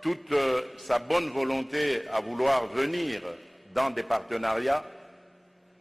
toute euh, sa bonne volonté à vouloir venir dans des partenariats,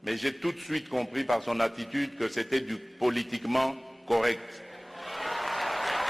mais j'ai tout de suite compris par son attitude que c'était du politiquement correct.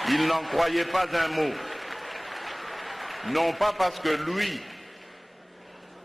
Il n'en croyait pas un mot. Non pas parce que lui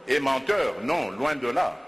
est menteur, non, loin de là.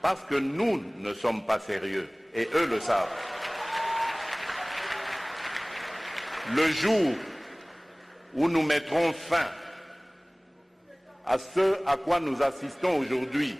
Parce que nous ne sommes pas sérieux, et eux le savent. Le jour où nous mettrons fin à ce à quoi nous assistons aujourd'hui,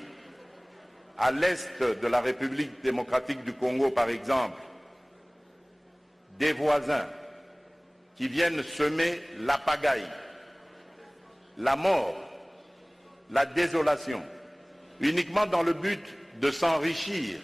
à l'est de la République démocratique du Congo par exemple, des voisins qui viennent semer la pagaille, la mort, la désolation, uniquement dans le but de s'enrichir,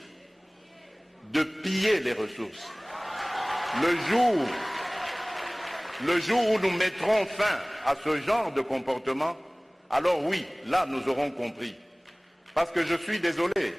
de piller les ressources. Le jour, le jour où nous mettrons fin à ce genre de comportement, alors oui, là nous aurons compris. Parce que je suis désolé,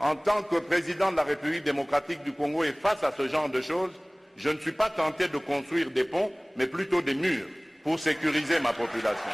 en tant que président de la République démocratique du Congo et face à ce genre de choses, je ne suis pas tenté de construire des ponts, mais plutôt des murs pour sécuriser ma population.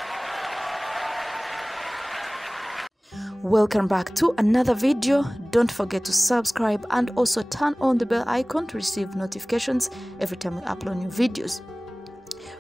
Welcome back to another video. Don't forget to subscribe and also turn on the bell icon to receive notifications every time we upload new videos.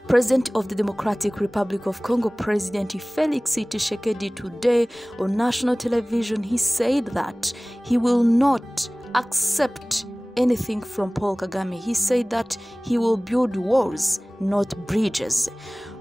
President of the Democratic Republic of Congo, President Felix Tshisekedi, today on national television, he said that he will not accept anything from Paul Kagame. He said that he will build walls, not bridges.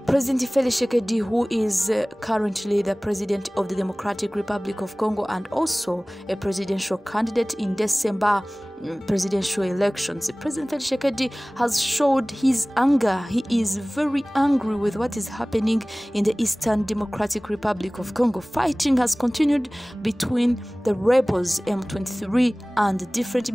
President Felix Tshisekedi, who is uh, currently the president of the Democratic Republic of Congo and also a presidential candidate in December mm, presidential elections. President Felix Tshisekedi has showed his anger. He is very angry with what is happening in the Eastern Democratic Republic of Congo. Fighting has continued between the rebels M23 and different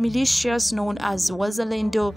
militias known as Wazalendo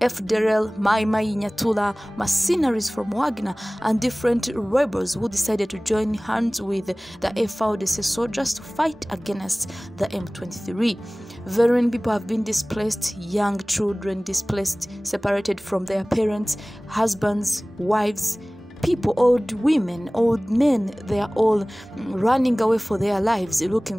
FDLR, Mai Mai Nyatula, mercenaries from Wagner, and different rebels who decided to join hands with the FARDC soldiers to fight against the M23. Very many people have been displaced, young children displaced, separated from their parents, husbands, wives, people, old women, old men, they are all running away for their lives, looking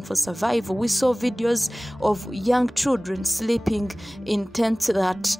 for survival. We saw videos of young children sleeping in tents that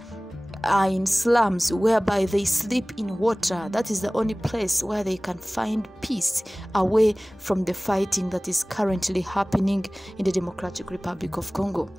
are in slums whereby they sleep in water. That is the only place where they can find peace away from the fighting that is currently happening in the Democratic Republic of Congo.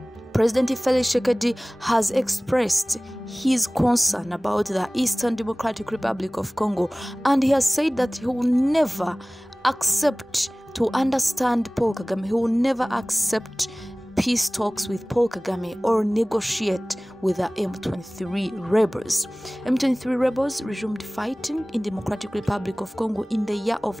President Felix Tshisekedi has expressed his concern about the Eastern Democratic Republic of Congo and he has said that he will never accept to understand Paul Kagame. He will never accept peace talks with Paul Kagame or negotiate with the M23 rebels. M23 rebels resumed fighting in Democratic Republic of Congo in the year of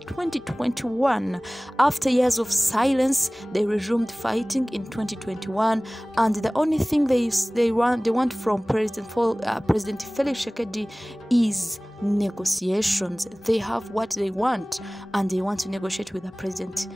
2021. After years of silence, they resumed fighting in 2021 and the only thing they they want they want from President Paul, uh, President Felix Tshisekedi is negotiations. They have what they want and they want to negotiate with the president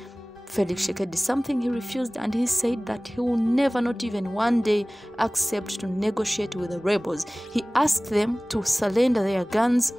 Felix Tshisekedi something he refused and he said that he will never not even one day accept to negotiate with the rebels. He asked them to surrender their guns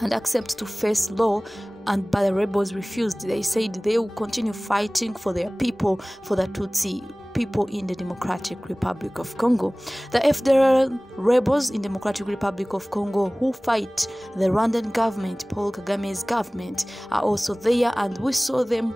and accept to face law and but the rebels refused. They said they will continue fighting for their people, for the Tutsi people in the Democratic Republic of Congo. The FDLR rebels in Democratic Republic of Congo who fight the Rwandan government, Paul Kagame's government, are also there and we saw them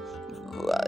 Uh,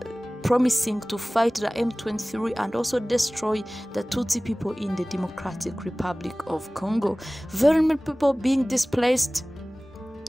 promising to fight the M23 and also destroy the Tutsi people in the Democratic Republic of Congo. Very many people being displaced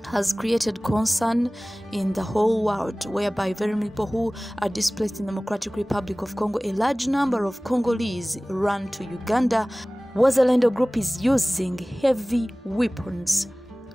has created concern in the whole world whereby very many people who are displaced in the democratic republic of congo a large number of congolese run to uganda wazalendo group is using heavy weapons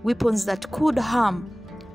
weapons that could harm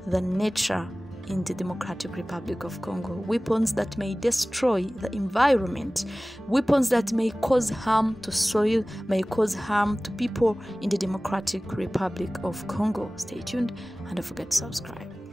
the nature in the Democratic Republic of Congo, weapons that may destroy the environment, weapons that may cause harm to soil, may cause harm to people in the Democratic Republic of Congo. Stay tuned and don't forget to subscribe.